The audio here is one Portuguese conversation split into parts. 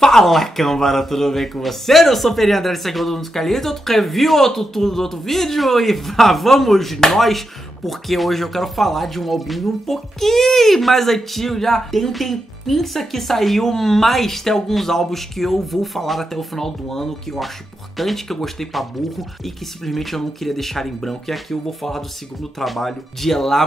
Fala, cambara, tudo bem com você? Eu sou o Peri André, esse é o Dono dos outro review, outro tudo, outro vídeo e vamos nós porque hoje eu quero falar de um albinho um pouquinho mais antigo, já tem um tempinho aqui saiu, mas tem alguns álbuns que eu vou falar até o final do ano que eu acho importante, que eu gostei pra burro e que simplesmente eu não queria deixar em branco. E aqui eu vou falar do segundo trabalho de Ela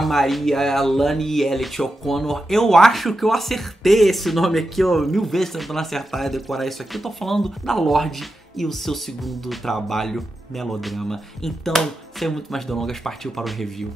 Maria Alane e Elliot O'Connor. Eu acho que eu acertei esse nome aqui, ó, mil vezes tentando acertar e decorar isso aqui. Eu tô falando da Lorde e o seu segundo trabalho, Melodrama. Então, sem muito mais delongas, partiu para o review.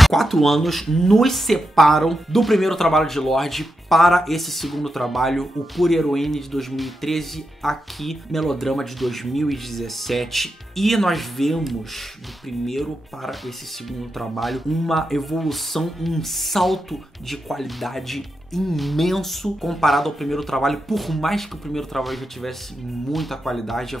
Quatro anos nos separam do primeiro trabalho de Lorde para esse segundo trabalho, o Pura Heroine de 2013, aqui Melodrama de 2017. E nós vemos do primeiro para esse segundo trabalho uma evolução, um salto de qualidade imenso comparado ao primeiro trabalho, por mais que o primeiro trabalho já tivesse muita qualidade, já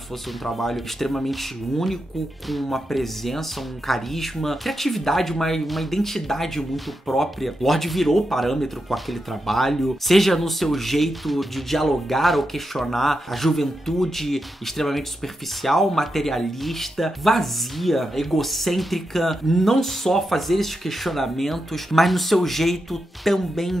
fosse um trabalho extremamente único, com uma presença, um carisma, criatividade, uma, uma identidade muito própria. Lorde virou parâmetro com aquele trabalho, seja no seu jeito de dialogar ou questionar a juventude extremamente superficial, materialista, vazia, egocêntrica, não só fazer esses questionamentos, mas no seu jeito também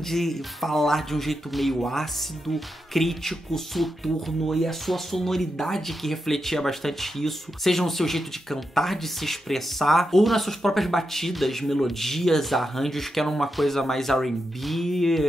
de falar de um jeito meio ácido, crítico, soturno e a sua sonoridade que refletia bastante isso, seja no seu jeito de cantar, de se expressar, ou nas suas próprias batidas, melodias, arranjos que eram uma coisa mais R&B,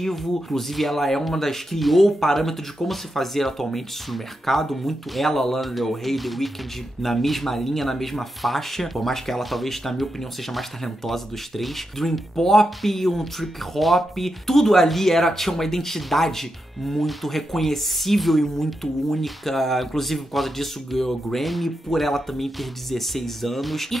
Inclusive ela é uma das criou o parâmetro de como se fazer atualmente isso no mercado, muito ela, Lana Del Rey, The Weeknd na mesma linha, na mesma faixa, por mais que ela talvez na minha opinião seja mais talentosa dos três. Dream pop, um trip hop, tudo ali era tinha uma identidade muito reconhecível e muito única, inclusive por causa disso ganhou Grammy, por ela também ter 16 anos. E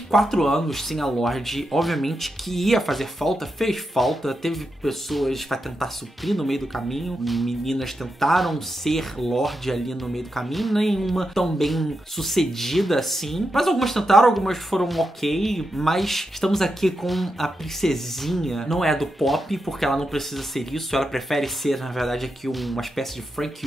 4 anos sem a Lorde, obviamente que ia fazer falta, fez falta, teve pessoas para tentar suprir no meio do caminho, meninas tentaram ser Lorde ali no meio do caminho, nenhuma tão bem sucedida assim, mas algumas tentaram, algumas foram ok, mas estamos aqui com a princesinha, não é do pop, porque ela não precisa ser isso, ela prefere ser, na verdade, aqui um uma espécie de Frank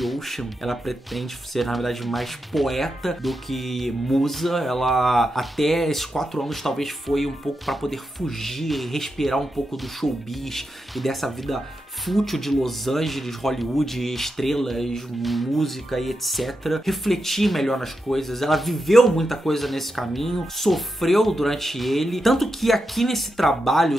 Ocean. Ela pretende ser, na verdade, mais poeta do que musa. Ela, até esses quatro anos, talvez foi um pouco para poder fugir e respirar um pouco do showbiz e dessa vida fútil de Los Angeles, Hollywood, estrelas, música e etc. Refletir melhor nas coisas. Ela viveu muita coisa nesse caminho, sofreu durante ele. Tanto que aqui nesse trabalho,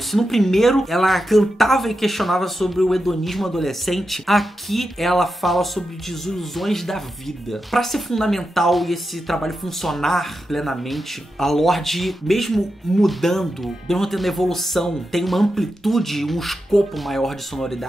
se no primeiro ela cantava e questionava sobre o hedonismo adolescente, aqui ela fala sobre desilusões da vida. Para ser fundamental e esse trabalho funcionar plenamente, a Lorde, mesmo mudando, mesmo tendo evolução, tem uma amplitude, um escopo maior de sonoridade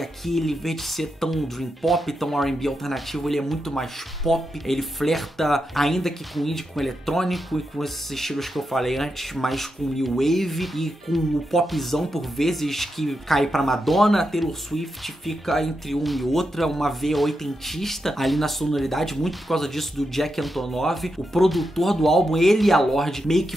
aqui. Ele, em vez de ser tão dream pop, tão R&B alternativo, ele é muito mais pop. Ele flerta, ainda que com indie, com eletrônico e com esses estilos que eu falei antes, mais com new wave e com o popzão por vezes que cai para Madonna. Taylor Swift fica entre um e outra, uma veia oitentista ali na sonoridade, muito por causa disso do Jack Antonoff, o produtor do álbum, ele e a Lorde meio que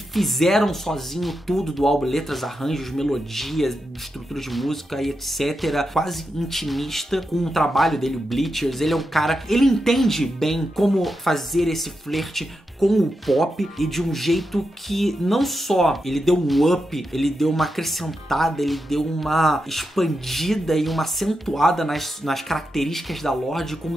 fizeram sozinho tudo do álbum, letras, arranjos, melodias, estrutura de música e etc quase intimista com o trabalho dele, o Bleachers. Ele é um cara, ele entende bem como fazer esse flerte com o pop e de um jeito que não só ele deu um up, ele deu uma acrescentada, ele deu uma expandida e uma acentuada nas, nas características da Lorde, como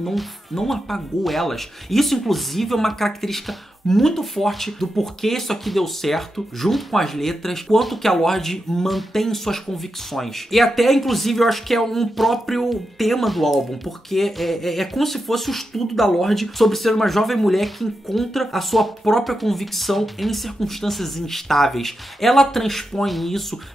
não, não apagou elas. Isso, inclusive, é uma característica muito forte do porquê isso aqui deu certo, junto com as letras, quanto que a Lorde mantém suas convicções. E até, inclusive, eu acho que é um próprio tema do álbum, porque é, é, é como se fosse o estudo da Lorde sobre ser uma jovem mulher que encontra a sua própria convicção em circunstâncias instáveis. Ela transpõe isso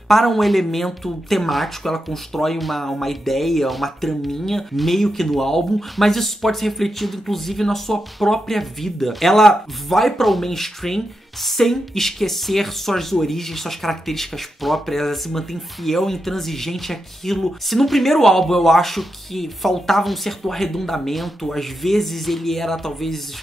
para um elemento temático, ela constrói uma, uma ideia, uma traminha meio que no álbum, mas isso pode ser refletido inclusive na sua própria vida. Ela vai para o mainstream sem esquecer suas origens, suas características próprias, ela se mantém fiel e intransigente àquilo. Se no primeiro álbum eu acho que faltava um certo arredondamento, às vezes ele era talvez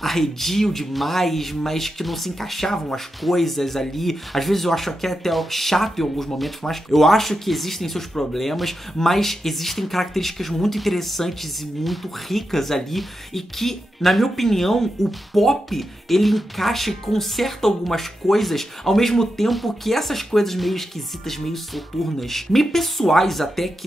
arredio demais, mas que não se encaixavam as coisas ali. Às vezes eu acho que é até chato em alguns momentos, mas eu acho que existem seus problemas, mas existem características muito interessantes e muito ricas ali e que, na minha opinião, o pop ele encaixa e conserta algumas coisas, ao mesmo tempo que essas coisas meio esquisitas, meio soturnas, meio pessoais até que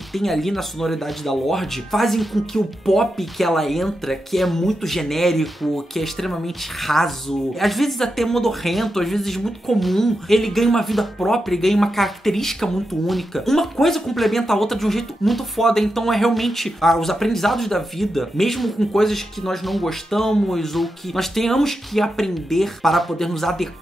tem ali na sonoridade da Lorde, fazem com que o pop que ela entra, que é muito genérico, que é extremamente raso, às vezes até modorrento, às vezes muito comum, ele ganha uma vida própria, ele ganha uma característica muito única. Uma coisa complementa a outra de um jeito muito foda, então é realmente ah, os aprendizados da vida, mesmo com coisas que nós não gostamos ou que nós tenhamos que aprender para poder nos adequar,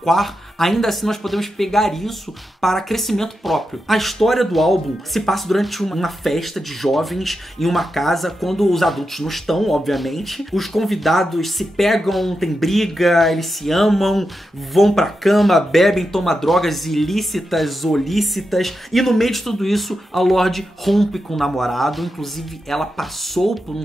quarto ainda assim nós podemos pegar isso para crescimento próprio. A história do álbum se passa durante uma festa de jovens em uma casa quando os adultos não estão, obviamente. Os convidados se pegam, tem briga, eles se amam, vão pra cama, bebem, tomam drogas ilícitas ou lícitas e no meio de tudo isso a Lorde rompe com o namorado, inclusive ela passou por um,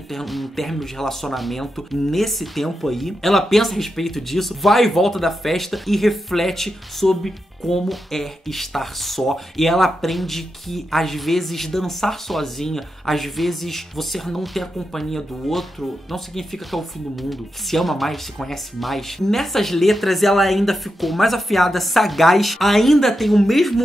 ter um término de relacionamento nesse tempo aí. Ela pensa a respeito disso, vai e volta da festa e reflete sobre como é estar só. E ela aprende que às vezes dançar sozinha, às vezes você não ter a companhia do outro, não significa que é o fim do mundo. Se ama mais, se conhece mais. Nessas letras ela ainda ficou mais afiada, sagaz, ainda tem o mesmo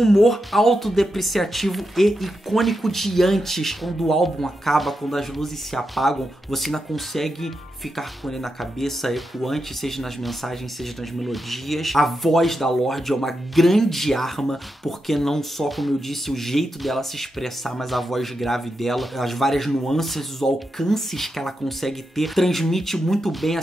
humor autodepreciativo e icônico de antes. Quando o álbum acaba, quando as luzes se apagam, você ainda consegue ficar com ele na cabeça, ecoante, seja nas mensagens, seja nas melodias. A voz da Lorde é uma grande arma, porque não só, como eu disse, o jeito dela se expressar, mas a voz grave dela, as várias nuances, os alcances que ela consegue ter, transmite muito bem a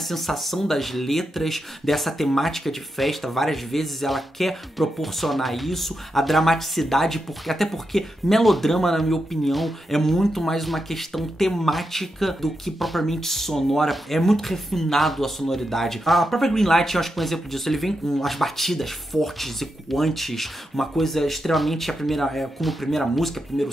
sensação das letras, dessa temática de festa. Várias vezes ela quer proporcionar isso, a dramaticidade, porque até porque melodrama, na minha opinião, é muito mais uma questão temática do que propriamente sonora é muito refinado a sonoridade. A própria Greenlight, eu acho que é um exemplo disso. Ele vem com as batidas fortes, ecoantes, uma coisa extremamente a primeira, é, como primeira música, primeiro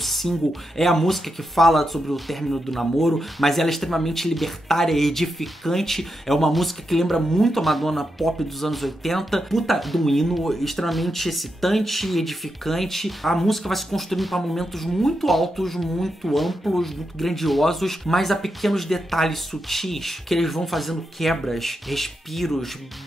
single, é a música que fala sobre o término do namoro, mas ela é extremamente libertária edificante. É uma música que lembra muito a Madonna pop dos anos 80. Puta do hino, extremamente excitante, edificante. A música vai se construindo para momentos muito altos, muito amplos, muito grandiosos, mas a pequenos detalhes sutis que eles vão fazendo quebras, respiros,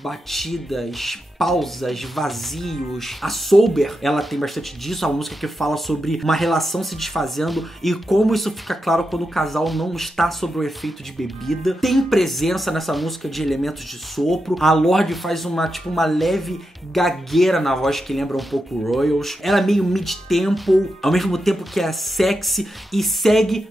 batidas, pausas, vazios. A Sober, ela tem bastante disso, é uma música que fala sobre uma relação se desfazendo e como isso fica claro quando o casal não está sob o efeito de bebida. Tem presença nessa música de elementos de sopro. A Lorde faz uma tipo uma leve gagueira na voz que lembra um pouco Royals. Ela é meio mid-tempo, ao mesmo tempo que é sexy e segue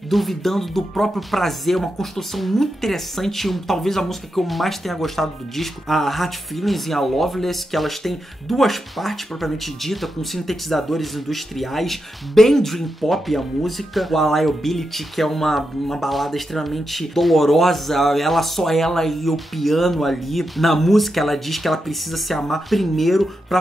duvidando do próprio prazer, uma construção muito interessante, um, talvez a música que eu mais tenha gostado do disco, a Heart Feelings e a Loveless que elas têm duas partes propriamente dita, com sintetizadores industriais, bem dream pop a música, o Liability, que é uma, uma balada extremamente dolorosa, ela só ela e o piano ali. Na música ela diz que ela precisa se amar primeiro para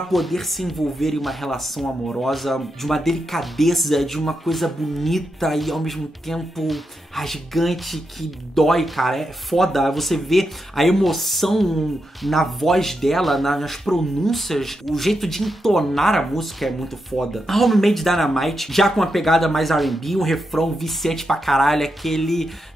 poder se envolver em uma relação amorosa, de uma delicadeza, de uma coisa bonita e ao mesmo tempo rasgante que dói, cara. É foda. Você vê a emoção na voz dela, nas pronúncias, o jeito de entonar a música é muito foda. A Homemade Dynamite, já com uma pegada mais R&B, um refrão viciante pra caralho, aquele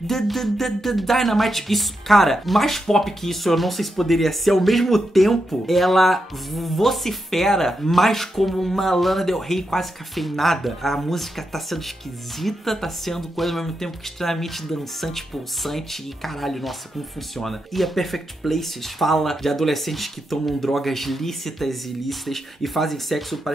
Dynamite, isso, cara, mais pop que isso, eu não sei se poderia ser, ao mesmo tempo, ela vocifera mais como uma Lana Del Rey quase cafeinada. A música tá sendo esquisita, tá sendo coisa ao mesmo tempo que extremamente dançante, pulsante e caralho, nossa, como funciona. E a Perfect Places fala de adolescentes que tomam drogas lícitas e ilícitas e fazem sexo para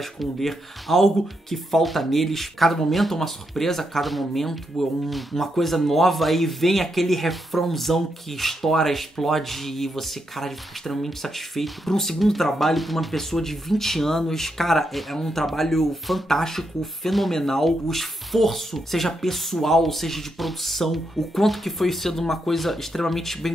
esconder algo que falta neles. Cada momento é uma surpresa, cada momento é um, uma coisa nova. Aí vem aquele refrãozão que estoura, explode e você, cara, fica extremamente satisfeito. Por um segundo trabalho, para uma pessoa de 20 anos, cara, é, é um trabalho fantástico, fenomenal. O esforço, seja pessoal, seja de produção, o quanto que foi sendo uma coisa extremamente bem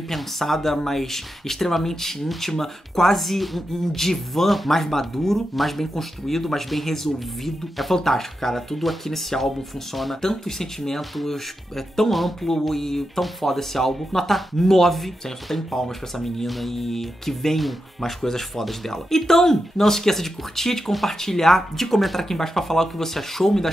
pensada, mas extremamente íntima, quase um um divã mais maduro, mais bem construído, mais bem resolvido. É fantástico, cara. Tudo aqui nesse álbum funciona. Tantos sentimentos, é tão amplo e tão foda esse álbum. Nota 9. Sim, eu só tenho palmas pra essa menina e que venham mais coisas fodas dela. Então, não se esqueça de curtir, de compartilhar, de comentar aqui embaixo para falar o que você achou. Me dá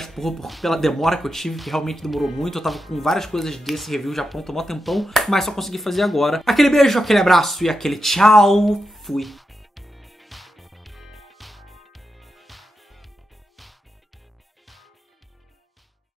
porra por, pela demora que eu tive, que realmente demorou muito. Eu tava com várias coisas desse review já pronto há um tempão, mas só consegui fazer agora. Aquele beijo, aquele abraço e aquele tchau. Fui.